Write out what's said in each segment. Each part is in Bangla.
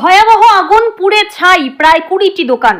ভয়াবহ আগুন পুড়ে ছাই প্রায় কুড়িটি দোকান।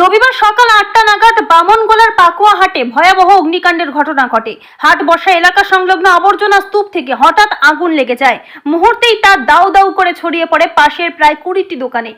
রবিবার সকাল আটটা নাগাদ বামনগোলার পাকুয়া হাটে ভয়াবহ অগ্নিকাণ্ডের ঘটনা ঘটে। হাট বসা এলাকা সংলগ্ন আবর্জনা স্তূপ থেকে হঠাৎ আগুন লেগে যায়। মুহূর্তেই তা দাউ দাউ করে ছড়িয়ে পড়ে পাশের প্রায় কুড়িটি দোকানে।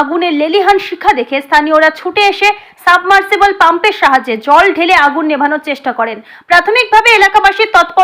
আগুনের লেলিহান শিখা দেখে স্থানীয়রা ছুটে এসে সাবমার্সিবল পাম্পের সাহায্যে জল ঢেলে আগুন নেভানোর চেষ্টা করেন। প্রাথমিকভাবে এলাকাবাসীর তৎপরতায়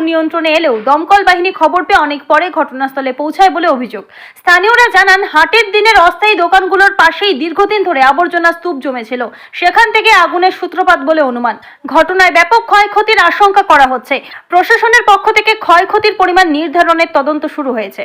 আগুন নিয়ন্ত্রণে এলেও দমকল বাহিনী খবর পেয়ে অনেক পরে ঘটনাস্থলে পৌঁছায় বলে অভিযোগ। স্থানীয়রা জানান হাটের দিনের অস্থায়ী দোকানগুলোর পাশেই দীর্ঘদিন ধরে আবর্জনা স্তূপ জমেছিল। সেখান থেকে আগুনের সূত্রপাত বলে অনুমান। ঘটনায় ব্যাপক ক্ষয়ক্ষতির আশঙ্কা করা হচ্ছে। প্রশাসনের পক্ষ থেকে ক্ষয়ক্ষতির পরিমাণ নির্ধারণের তদন্ত শুরু হয়েছে।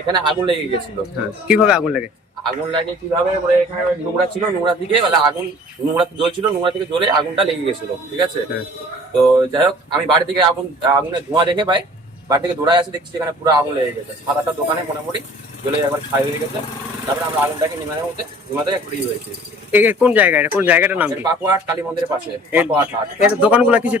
এখানে আগুন লেগে গেছিল। হ্যাঁ কীভাবে আগুন লাগে? আগুন লাগে কীভাবে? বলে এখানে নোংরা ছিল নোংরা থেকে বলে আগুন নোংরা জ্বলছিল নোংরা থেকে জ্বলে আগুনটা লেগে গেছিল ঠিক আছে? হ্যাঁ। তো যাই হোক আমি বাড়ি থেকে আগুন আগুনের ধোঁয়া দেখে পাই। বাড়ি থেকে দৌড়ায় আসে দেখছি এখানে পুরো আগুন লেগে গেছে। সাত আটটা দোকানে মোটামুটি জ্বলে একবার ছাই হয়ে গেছে। তারপরে আমরা আগুনটাকে নিমানোর মধ্যে নিমাতে একটু হয়েছে। এই কোন জায়গা এটা? কোন জায়গাটার নাম কি? পাকুয়াট কালী মন্দিরের পাশে এর- দোকানগুলো কিসের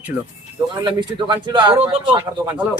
ছিল? দোকানগুলো মিষ্টির দোকান ছিল আর শাখার দোকান ছিল।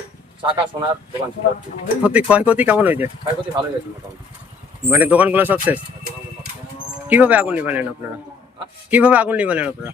শাখা সোনার দোকান ছিল। ক্ষতি ক্ষয়ক্ষতি কেমন হয়েছে? ক্ষয়ক্ষতি ভালো মোটামুটি। মানে দোকানগুলো সব শেষ। কীভাবে আগুন নিভালেন আপনারা? কীভাবে আগুন নিভালেন আপনারা?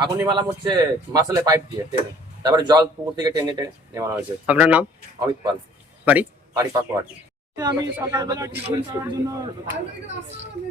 আগুন নিমালাম হচ্ছে মাসালে পাইপ দিয়ে টেনে। তারপরে জল পুকুর থেকে টেনে টেনে নেমানো হয়েছে। আপনার নাম? অমিত পাল। বাড়ি? বাড়ি পাকুয়াট আমি সকালবেলা টিফিন করার জন্য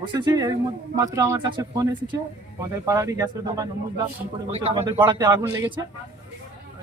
বসেছি ম- মাত্র আমার কাছে ফোন এসেছে। আমাদের পাড়ারই গ্যাসের দোকান অমুকদা ফোন করে বলছে আমাদের পাড়াতে আগুন লেগেছে?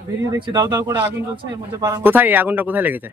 বেরিয়ে দেখছি দাউ দাউ করে আগুন জ্বলছে এর মধ্যে পাড়ার কোথায় এই আগুনটা কোথায় লেগেছে?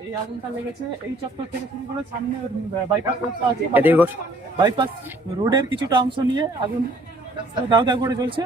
এই আগুনটা লেগেছে এই চত্বর থেকে শুরু করে সামনে বাইপাস আছে। বাইপাস রোডের কিছুটা অংশ নিয়ে আগুন দাউ দাউ করে জ্বলছে।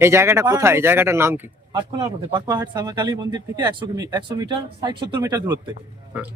এই জায়গাটা কোথায়? এই জায়গাটার নাম কি? পাটকলার রোডে পাটকলাহাট শ্যামাকালী মন্দির থেকে একশো একশো মিটার ষাট সত্তর মিটার দূরত্বে। হ্যাঁ।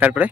তারপরে?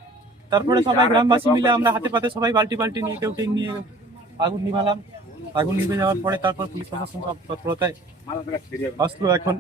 তারপরে সবাই গ্রামবাসী মিলে আমরা হাতে পাতে সবাই বালতি বালতি নিয়ে কেউ টিং নিয়ে আগুন নিভালাম। আগুন নিভে যাওয়ার পরে তারপর পুলিশ প্রশাসন সব তৎপরতায় আসলো এখন।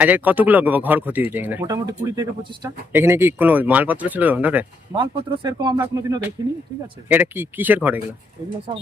আচ্ছা কতগুলো ঘর ক্ষতি হয়েছে এখানে? মোটামুটি কুড়ি থেকে পঁচিশটা। এখানে কি কোনো মালপত্র ছিল ধরে? মালপত্র সেরকম আমরা কোনোদিনও দেখিনি ঠিক আছে। এটা কি কিসের ঘর এগুলো? এগুলো সব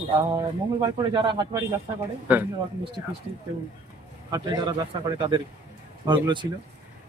মঙ্গলবার করে যারা হাটবাড়ি ব্যবসা করে হ্যাঁ। বিভিন্ন রকম মিষ্টি ফিষ্টি কেউ হাটে যারা ব্যবসা করে তাদের ঘরগুলো ছিল।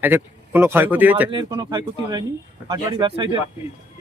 আচ্ছা কোনো ক্ষয়ক্ষতি হয়েছে? কোনো ক্ষয়ক্ষতি হয়নি। হাটবাড়ি ব্যবসায়ীদের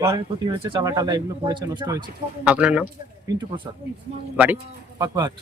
ঘরের ক্ষতি হয়েছে চালা টালা এগুলো পড়েছে নষ্ট হয়েছে। আপনার নাম? পিন্টু প্রসাদ। বাড়ি? পাকুয়াহাট।